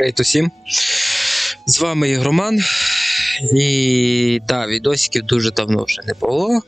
Привіт усім. З вами Ігроман. І да, відосиків дуже давно вже не було.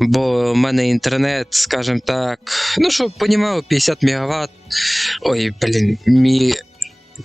Бо в мене інтернет, скажімо так, ну щоб понімав, 50 мегаватт. Ой, блін, мі...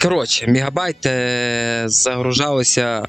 Коротше, мегабайт е, загружалося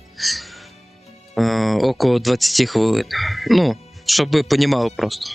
е, около 20 хвилин. Ну, щоб ви понімали просто.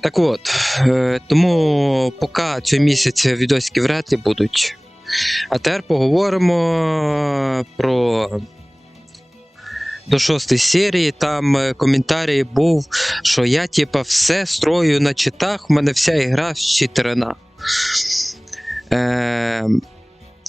Так от, е, тому поки цього місяця відосики вряд ли будуть. А тепер поговоримо про до шостої серії. Там е, коментарій був, що я, типа, все строю на читах, в мене вся ігра з читерина. Е,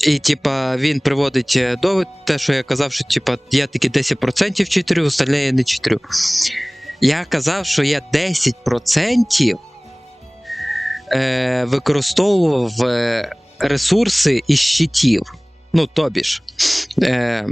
і, типа, він приводить е, довід, те, що я казав, що типа, я тільки 10% читерю, остальне я не читерю. Я казав, що я 10% е, використовував е, ресурси із щитів. Ну, тобі ж. Е,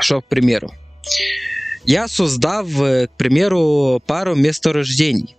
що, к примеру, я создав, е, к примеру, пару месторождений.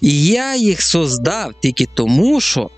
І я їх создав тільки тому, що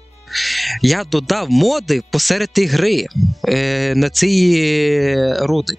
я додав моди посеред ігри е, на ці е, руди.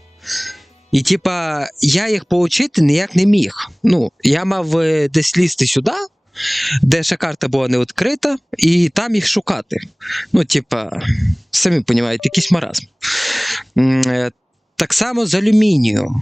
І, типа, я їх получити ніяк не міг. Ну, я мав е, десь лізти сюди, де ще карта була не відкрита, і там їх шукати. Ну, типа, самі розумієте, якийсь маразм. Е, Так само з алюмінієм.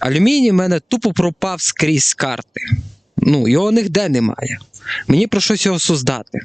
Алюміній в мене тупо пропав скрізь карти. Ну, його ніде немає. Мені про щось його создати.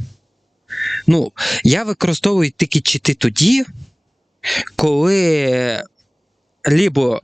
Ну, я використовую тільки чити тоді, коли либо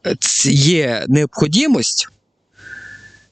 є необхідність,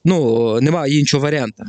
ну, немає іншого варіанту.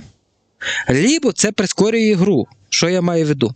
Либо це прискорює гру. Що я маю в виду?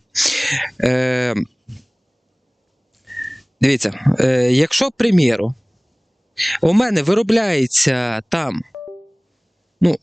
Е, дивіться, е, якщо, к примеру, у мене виробляється там, ну,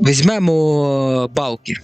візьмемо балки.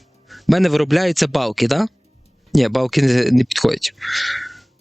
У мене виробляються балки? Да? Ні, балки не, не підходять.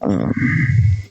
Е,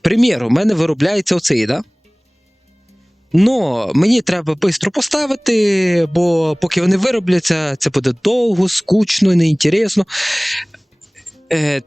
приміру, у мене виробляється оцей, да? Но мені треба швидко поставити, бо поки вони виробляться, це буде довго, скучно, неінтересно. Е,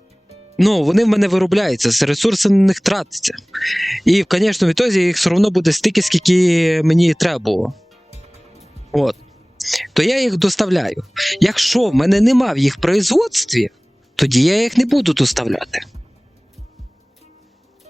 ну, вони в мене виробляються, ресурси на них тратиться. І в конечному ітозі їх все одно буде стільки, скільки мені треба було. От. То я їх доставляю. Якщо в мене нема в їх производстві, тоді я їх не буду доставляти.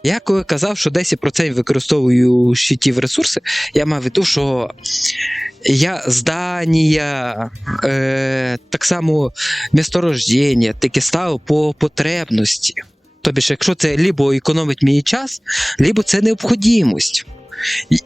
Я коли казав, що 10% використовую щитів ресурси, я мав від того, що я здання, е, так само місторождення, таке став по потребності. Тобі ж, якщо це либо економить мій час, либо це необхідність.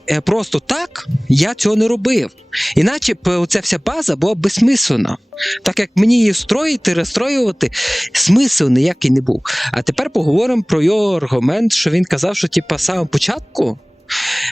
Е, Просто так я цього не робив. Іначе б оця вся база була безсмислена. Так як мені її строїти, розстроювати, смисл ніякий не був. А тепер поговоримо про його аргумент, що він казав, що типа самого початку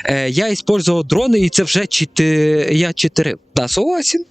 е, я використовував дрони, і це вже чити... я читерив. Да, согласен.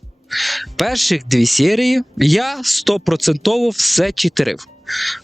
Перших дві серії я стопроцентово все читерив.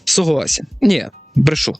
Согласен. Ні, брешу.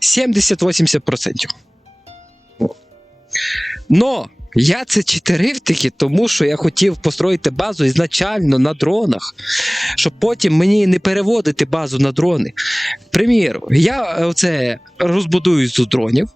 70-80%. Но я це читерив тільки тому, що я хотів построїти базу ізначально на дронах, щоб потім мені не переводити базу на дрони. Приміру, я е, оце розбудую з дронів,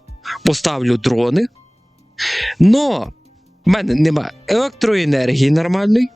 поставлю дрони, но в мене немає електроенергії нормальної.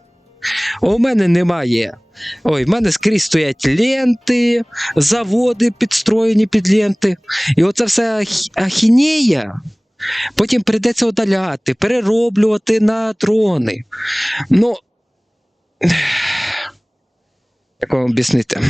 У мене немає. Ой, в мене скрізь стоять ленти, заводи підстроєні під ленти. І оце все ах- ахінея. Потім прийдеться удаляти, перероблювати на дрони. Ну. Як вам об'яснити?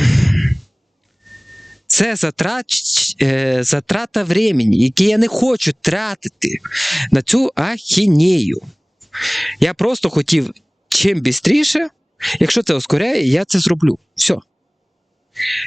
Це затрач, е, затрата времени, яке я не хочу тратити на цю ахінею. Я просто хотів чим швидше, якщо це ускоряє, я це зроблю. Все.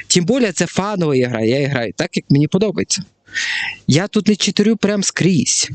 Тим більше це фанова гра, я граю так, як мені подобається. Я тут не читерю прям скрізь.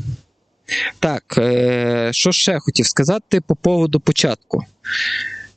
Так, е, що ще хотів сказати по поводу початку.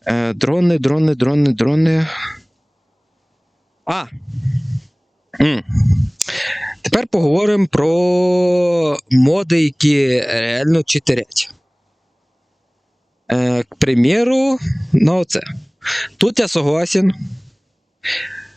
Е, дрони, дрони, дрони, дрони. А. Тепер поговоримо про моди, які реально читерять. Е, к примеру, ну оце. Тут я согласен.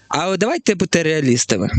Але давайте бути реалістами.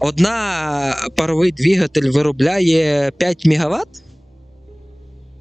Одна паровий двигатель виробляє 5 МВт?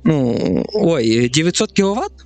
Ну, ой, 900 кВт?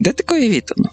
Де таке вітано?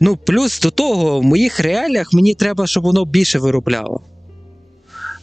Ну, плюс до того, в моїх реаліях мені треба, щоб воно більше виробляло.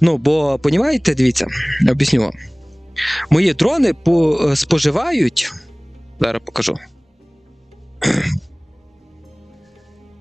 Ну, бо, понімаєте, дивіться, об'ясню вам. Мої дрони е, споживають. Зараз покажу.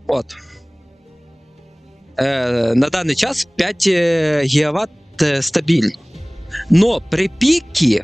От. Е, на даний час 5 ГВт стабільно. Но при пікі.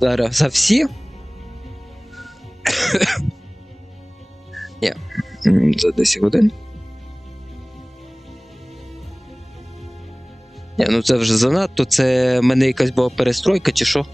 Зараз за всі. Ні, за 10 годин. Ні, ну це вже занадто, це в мене якась була перестройка чи що.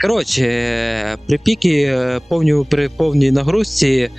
Коротше, при піки е, повню, при повній нагрузці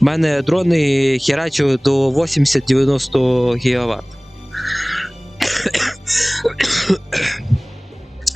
в мене дрони херачили до 80-90 ГВт.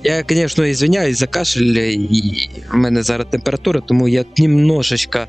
Я, звісно, извиняюсь за кашель, і в мене зараз температура, тому я немножечко,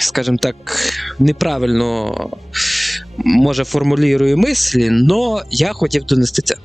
скажімо так, неправильно може формулюю мислі, але я хотів донести це.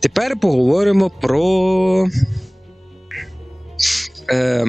Тепер поговоримо про. Е,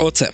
оце.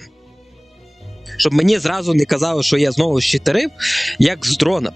Щоб мені зразу не казали, що я знову щитерив, як з дрона.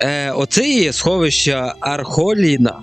Е, оце є сховище Архоліна.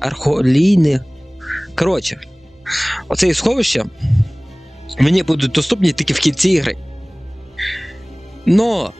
Архоліни. Коротше, оце є сховище мені будуть доступні тільки в кінці ігри. Но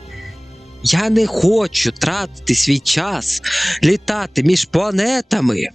я не хочу тратити свій час, літати між планетами,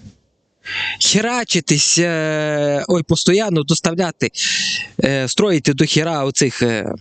херачитись, е, ой, постійно доставляти, е, строїти до хіра оцих е,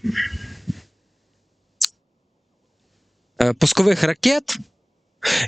е, пускових ракет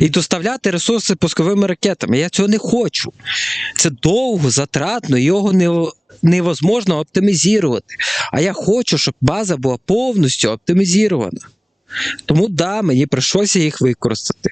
і доставляти ресурси пусковими ракетами. Я цього не хочу. Це довго, затратно, його не, невозможно оптимізувати. А я хочу, щоб база була повністю оптимізована. Тому да, мені прийшлося їх використати.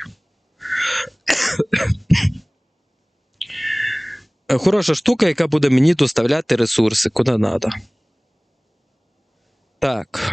Хороша штука, яка буде мені доставляти ресурси, куди треба. Так.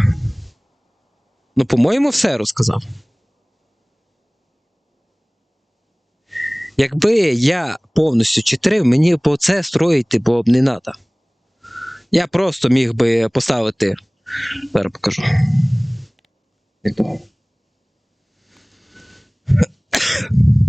Ну, по-моєму, все розказав. Якби я повністю читерив, мені б це строїти було б не треба. Я просто міг би поставити. Зараз покажу.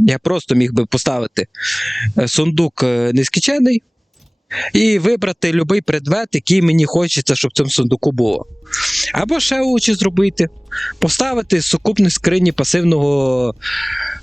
Я просто міг би поставити е, сундук е, нескінчений і вибрати будь-який предмет, який мені хочеться, щоб в цьому сундуку було. Або ще лучше зробити: поставити сукупність скрині пасивного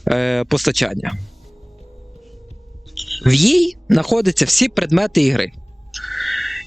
е, постачання. В їй знаходяться всі предмети ігри.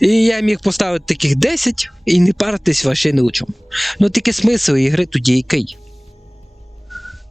І я міг поставити таких 10 і не паритись вообще не у. Ну тільки смисл ігри тоді який.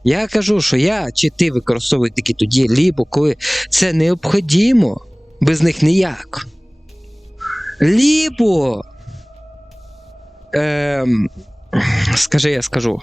Я кажу, що я чи ти використовую такі тоді, лібо коли це необхідно, без них ніяк. Лібо. Ем, скажи, я скажу.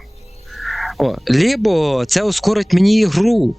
О, лібо це ускорить мені ігру.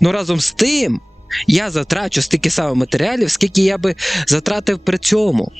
Ну разом з тим, я затрачу стільки саме матеріалів, скільки я би затратив при цьому.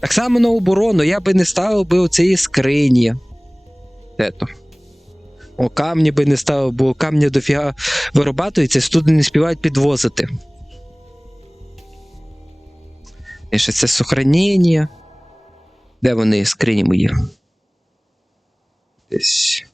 Так само на оборону я би не ставив би оцієї скрині. Ето. О, камні би не ставив, бо камні дофіга вирабатуються, туди не співають підвозити. І ще це сохранення. Де вони скрині мої? Десь.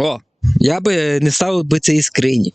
О, я би не ставив би цієї скрині,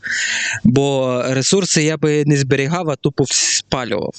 бо ресурси я би не зберігав, а тупо спалював.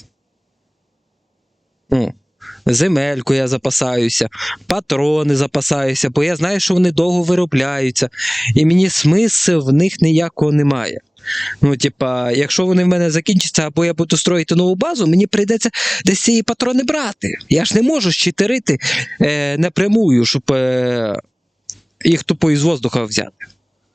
Ну, земельку я запасаюся, патрони запасаюся, бо я знаю, що вони довго виробляються, і мені смисл в них ніякого немає. Ну, типа, якщо вони в мене закінчаться, або я буду строїти нову базу, мені прийдеться десь ці патрони брати. Я ж не можу щитерити е, напрямую, щоб е, їх тупо із воздуха взяти.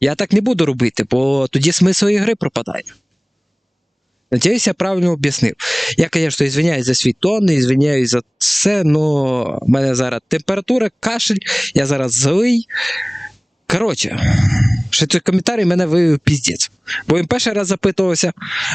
Я так не буду робити, бо тоді смисл ігри пропадає. Надіюсь, я правильно об'яснив. Я, звісно, извиняюсь за свій тон, извиняюсь за все, але в мене зараз температура, кашель, я зараз злий. Коротше, ще той коментарій мене вивів піздець. Бо він перший раз запитувався,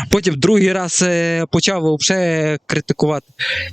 потім другий раз е, почав взагалі критикувати.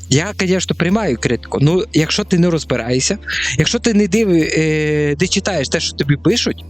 Я, звісно, приймаю критику. Ну, якщо ти не розбираєшся, якщо ти не диви, е, не читаєш те, що тобі пишуть,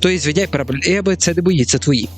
то і звідяй проблеми, це не бої, це твої.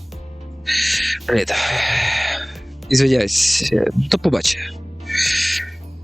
Ізвиняюсь, е, до побачення.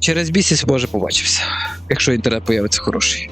Через місяць може побачимося, якщо інтернет появиться хороший.